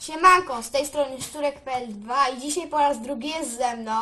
Siemanko, z tej strony Szczurek.pl2 i dzisiaj po raz drugi jest ze mną...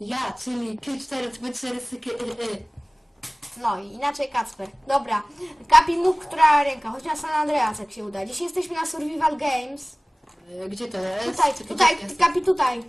Ja, czyli 5-4 4 syky y, y. No i inaczej Kacper. Dobra, Kapi mógł, która ręka, chodź na San Andreas jak się uda. Dzisiaj jesteśmy na Survival Games. Y, Gdzie to jest? Tutaj, Czekaj, tutaj, gdzie jest? Kapi tutaj.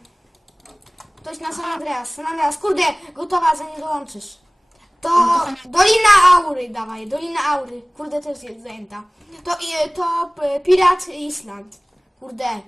Ktoś na San Andreas, San Andreas, kurde, gotowa, zanim dołączysz. To Dolina Aury, dawaj, Dolina Aury. Kurde, też jest zajęta. To, i- to p- Pirat Island. Kurde.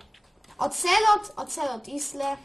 Ocelot, Ocelot Isle.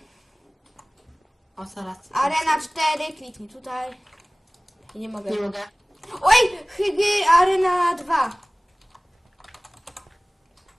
O, zaraz. Arena 4, kliknij tutaj. Nie mogę. Nie mogę. Oj, Hygy Arena 2.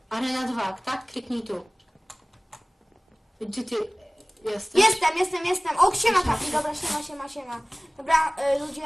Arena 2, tak? Kliknij tu. Gdzie ty jesteś? Jestem, jestem, jestem. O, siema kapi, dobra, siema, siema, siema. Dobra, y, ludzie,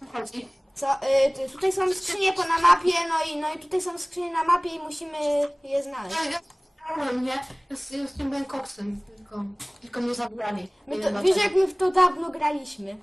co chodzi? co, y, ty- tutaj są skrzynie po na mapie, no i, no i tutaj są skrzynie na mapie i musimy je znaleźć. Ja, ja, nie? Ja, ja z tym byłem koksem, tylko, tylko mnie zabrali. My Nie to, wiesz, dlaczego. jak my w to dawno graliśmy.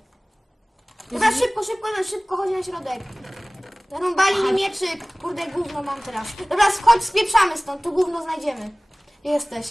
Dobra, szybko, szybko, no, szybko, chodź na środek. Zarąbali mi mieczyk. Kurde, gówno mam teraz. Dobra, chodź, spieprzamy stąd, to gówno znajdziemy. Jesteś.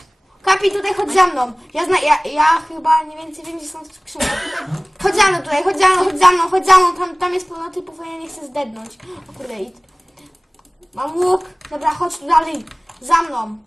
Kapi, tutaj chodź za mną. Ja, zna, ja, ja chyba nie więcej wiem, gdzie są skrzynie. Chodź za mną tutaj, chodź za mną, chodź za mną, chodź za mną. Tam, tam jest pełno typów, a ja nie chcę zdednąć. O kurde, i... Mam łuk. Dobra, chodź tu dalej. Za mną.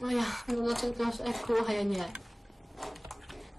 No ja, no dlaczego masz eku, a ja nie?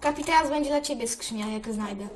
Kapi, teraz będzie dla ciebie skrzynia, jak znajdę.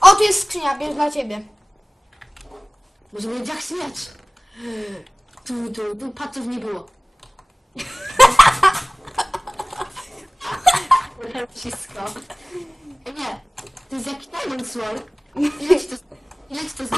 O, tu jest skrzynia, bierz dla ciebie. Może będzie jak śmieć. Tu, tu, tu patów nie było. Wszystko. Ej, Nie, to jest jaki Diamond Sword. Ile ci to, ile ci to ty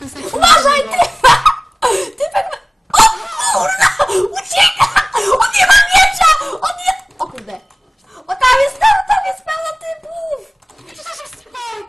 bez sekund. Uważaj, ty! Typek... O kurna! Ucieka! On nie ma miecza! On nie... O kurde. O tam jest, tam, tam jest pełno typów! Typek!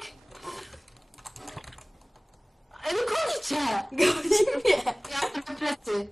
Ej, no gonicie! Goni mnie. Ja mam te plecy.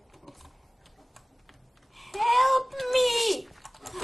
Help me!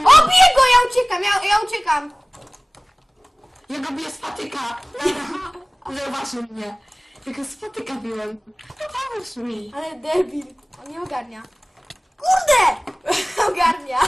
O, bije go, ja uciekam, ja, ja uciekam. Ja go biję z patyka. Zauważył mnie. Ja go z patyka biłem. No pomóż mi. Ale debil. On nie ogarnia. Kurde! Ogarnia.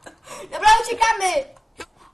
Dobra, uciekamy.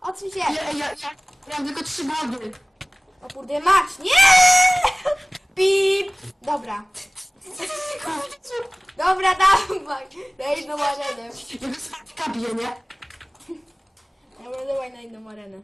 Odsuń się. Ja, ja, ja, mam tylko trzy gody. O kurde, mać! Nie! Pip! Dobra. Dobra, dawaj. Na jedną arenę. Ja go z patyka biję, nie? Dobra, dawaj na jedną arenę.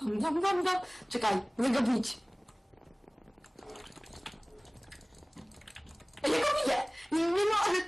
Dam, dam, dam, dam. Czekaj, nie go bić. Ja go biję. Nie, nie no, ale...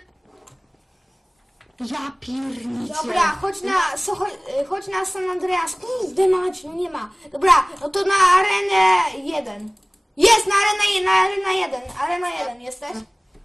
Ja pierniczę. Dobra, chodź na, so, chodź, y, chodź na San Andreas. Kurde mać, no nie ma. Dobra, no to na arenę 1. Jest, na arenę, je- na arena 1. Arena 1 jesteś?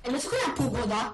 Ej, dlaczego ja pół goda?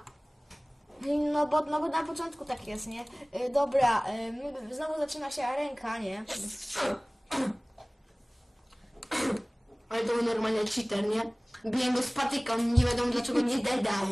No bo, no bo na początku tak jest, nie? Y, Dobra, y, znowu zaczyna się arenka, nie? Ale to był normalnie cheater, nie? Biję go z patyka, on nie wiadomo dlaczego nie dedał.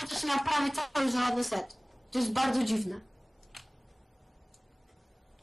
Chociaż miał prawie cały żelazny set. To jest bardzo dziwne.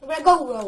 Dobra, go, go.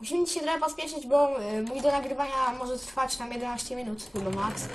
Musimy się trochę pospieszyć, bo y, mój do nagrywania może trwać tam 11 minut chyba max.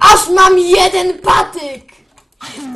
Aż mam jeden patyk!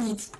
Nic.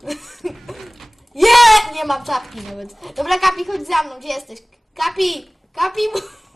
Nie! Nie mam czapki nawet. Dobra, Kapi, chodź za mną. Gdzie jesteś? Kapi! Kapi!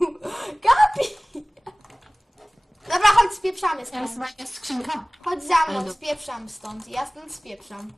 Kapi! Dobra, chodź, spieprzamy Ja stąd. jest skrzynka. Chodź za mną, spieprzam stąd. Ja stąd spieprzam.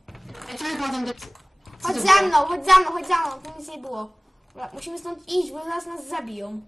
To do... Co Chodź to za było? mną, chodź za mną, chodź za mną. Tu nic nie było. Dobra, musimy stąd iść, bo zaraz nas zabiją.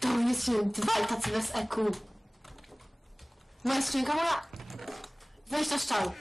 To jest dwaj tacy bez EQ. Moja skrzynka moja... 20 strzał.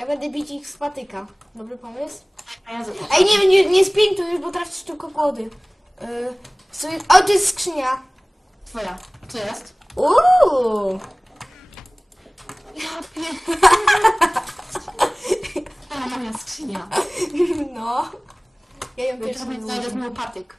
Ja będę bić ich z patyka. Dobry pomysł? A ja... Ej, nie, nie, nie już, bo tracisz tylko kłody. Yy, jest- o, to jest skrzynia. Twoja. Co jest? Uuu! Ja pier... To moja skrzynia. No. Ja ją pierwszy sobie znajdę znowu patyk.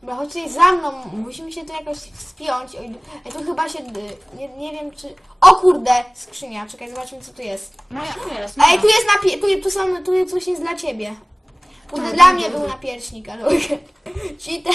Dobra, chodź tutaj za mną. Musimy się tu jakoś wspiąć. Oj, Ej, tu chyba się... y, Nie, nie wiem czy... O kurde! Skrzynia. Czekaj, zobaczmy co tu jest. Moja, tu jest. Ej, tu jest napie... Tu, tu są... Tu coś jest dla ciebie. Kurde, Tak, dla tak, mnie tak. był napierśnik, ale... Cheater.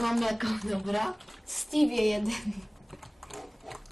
Mam jako, dobra. Stevie jeden.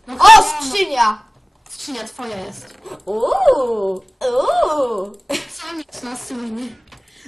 No, O, skrzynia! Skrzynia twoja jest. Uuu, uuu. Sam jest na stronie.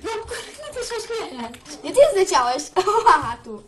No kurde, ty się śmiejesz. Gdzie ty zleciałeś? Aha, tu.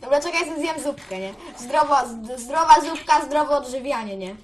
Dobra, czekaj, sobie zjem zupkę, nie? Zdrowo, z- zdrowa zupka, zdrowe odżywianie, nie?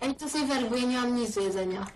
Ej, to Saver, bo ja nie mam nic do jedzenia.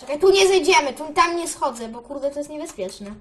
Czekaj, tu nie zejdziemy, tu tam nie schodzę, bo kurde, to jest niebezpieczne.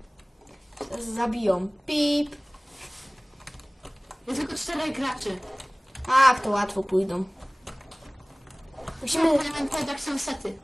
Teraz zabiją. Pip. Jest tylko czterech graczy. Ach, to łatwo pójdą. Musimy... No, tak są sety.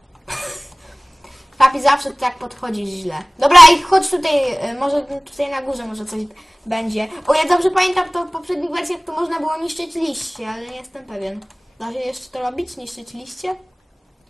Papi zawsze tak podchodzi źle. Dobra, i chodź tutaj, e, może tutaj na górze może coś będzie. O, ja dobrze pamiętam, to w poprzednich wersjach to można było niszczyć liście, ale nie jestem pewien. Da się jeszcze to robić? Niszczyć liście?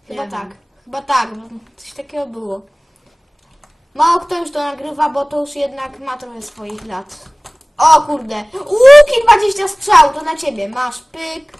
Chyba Nie tak. wiem. Chyba tak, bo coś takiego było. Mało kto już to nagrywa, bo to już jednak ma trochę swoich lat. O kurde! Łuki 20 strzał, to na ciebie. Masz pyk.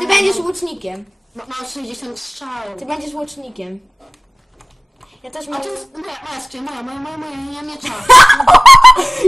Ty będziesz łucznikiem. Ma, mam 60 strzał. Ty będziesz łucznikiem. Ja też A mam... to jest moja, moja skrzynia, moja, moja, moja, moja, nie mam miecza.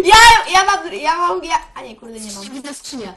Ja, ja mam, ja mam, ja... A nie, kurde, nie mam. Widzę skrzynię.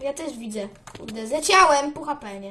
Ja też widzę. Kurde, zleciałem, pół HP, nie?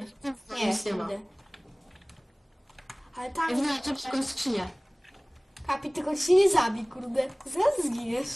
Nie, Nic nie ma. kurde. Ale Ja tam, widzę jakąś skrzynię. Kapi, tylko ci się nie zabij, kurde. Zaraz zginiesz.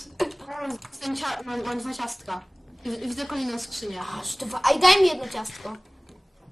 Jestem cia- mam, mam dwa ciastka. I w- Widzę kolejną skrzynię. Aż dwa. Aj, daj mi jedno ciastko.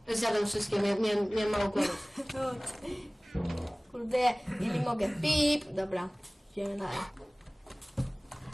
Zjadłem wszystkie, miałem, miałem, miałem mało głodów. Kurde, ja nie mogę. Pip. Dobra, idziemy dalej.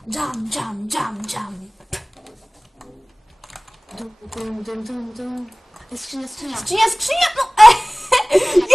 Jam, jam, jam, jam. Dum, dum, dum, dum, dum. Jest skrzynia, skrzynia. Skrzynia, skrzynia, no!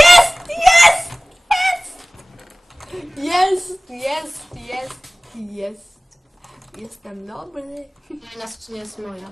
Jest, jest, jest! Jest, jest, jest, jest. Jestem dobry. Kolejna skrzynia jest moja.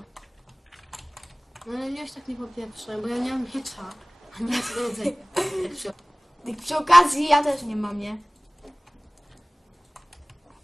No ale się tak nie popieprzę, bo ja nie mam miecza. A nie mam jedzenia. Tak przy okazji ja też nie mam, nie?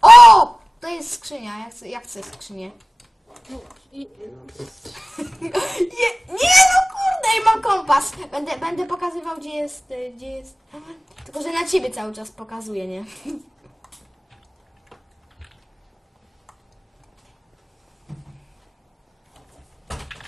O! To jest skrzynia, ja chcę, ja chcę skrzynię. I- Nie, nie no kurde, i mam kompas. Będę, będę pokazywał gdzie jest, y, gdzie jest. Tylko, że na ciebie cały czas pokazuję, nie?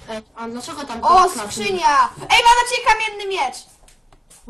Ej, a dlaczego tam... O, skrzynia! Ej, ma na ciebie kamienny miecz!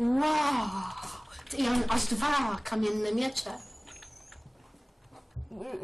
Wow! Ty, ja mam aż dwa kamienne miecze.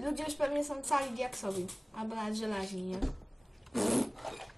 Ludzie już pewnie są cali diaksowi. Albo nawet żelaźni, nie?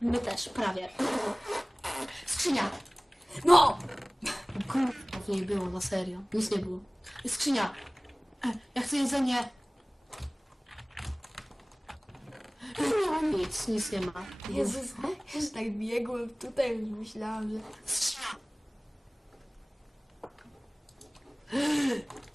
My też, prawie. Skrzynia! No! Kurwa, w niej było, na serio. Nic nie było. Skrzynia! E, ja chcę jedzenie. Nie ma nic, nic nie ma. Jezus, już tak biegłem tutaj, myślałam, że... Skrzynia!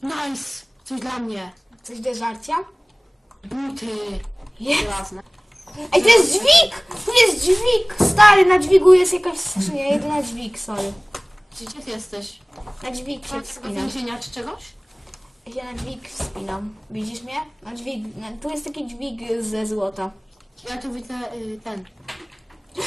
Nice! Coś dla mnie. Coś do żarcia? Buty. Jest! Żelazne. Ej, to jest dźwig! To jest dźwig! Stary, na dźwigu jest jakaś skrzynia. Jedę na dźwig, sorry. Gdzie ty jesteś? Na dźwig się do wspinam. więzienia czy czegoś? Ja na dźwig wspinam. Widzisz mnie? Na dźwig. Na, tu jest taki dźwig ze złota. Ja tu widzę y, ten. Ty,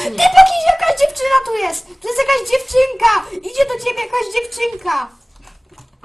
jakaś dziewczyna tu jest! Tu jest jakaś dziewczynka! Idzie do ciebie jakaś dziewczynka!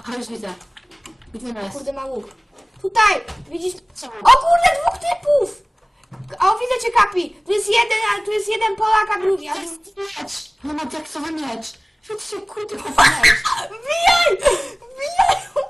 Aha, już widzę. Gdzie ona jest? Kurde, ma łuk. Tutaj! Widzisz? O kurde, dwóch typów! O, widzę cię, Kapi! Tu jest jeden, ale tu jest jeden Polak, a drugi. A drugi... Miecz! No ma diaksowy miecz! Się kurde chowałeś! Wbijaj! Wbijaj!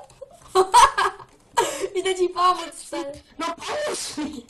Idę ci pomóc, stary. No pomóż mi!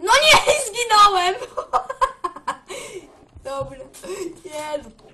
No nie, zginąłem! Dobra. Nie no.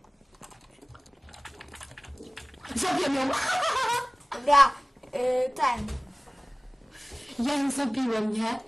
Zabiłem ją! Dobra, y, ten. Ja ją zabiłem, nie?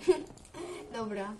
Dobra.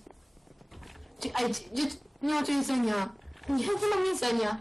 Czekaj, gdzie, nie ma tu jedzenia. Nie, nie mam jedzenia.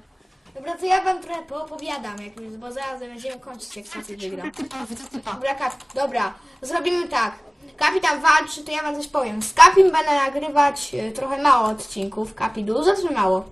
Dobra, to ja wam trochę poopowiadam, jak już, bo zaraz będziemy kończyć, jak Kapi wygra. Typa, widzę typa. Dobra, Kapi, dobra, zrobimy tak. Kapitan walczy, to ja wam coś powiem. Z Kapim będę nagrywać y, trochę mało odcinków. Kapi dużo czy mało?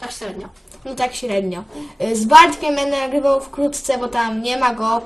Tak średnio. No tak średnio. Y, Z Bartkiem będę nagrywał wkrótce, bo tam nie ma go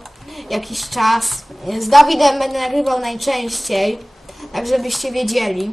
jakiś czas. Y, Z Dawidem będę nagrywał najczęściej, tak żebyście wiedzieli.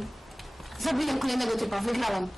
Zabiłem kolejnego typa, wygrałem.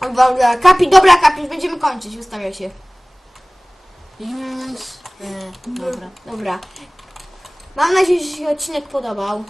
Dobra, Kapi, dobra Kapi, będziemy kończyć, ustawiaj się. Już. E, dobra. Dobra. Mam nadzieję, że się odcinek podobał.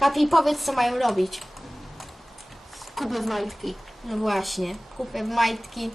Kapi, powiedz co mają robić. Kupę w majtki. No właśnie, kupię majtki.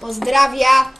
Pozdrawia.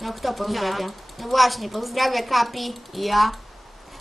No kto pozdrawia? Ja. No właśnie, pozdrawia Kapi i ja.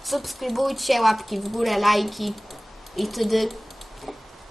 Subskrybujcie, łapki w górę, lajki i tydy.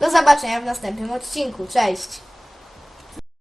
Do zobaczenia w następnym odcinku. Cześć!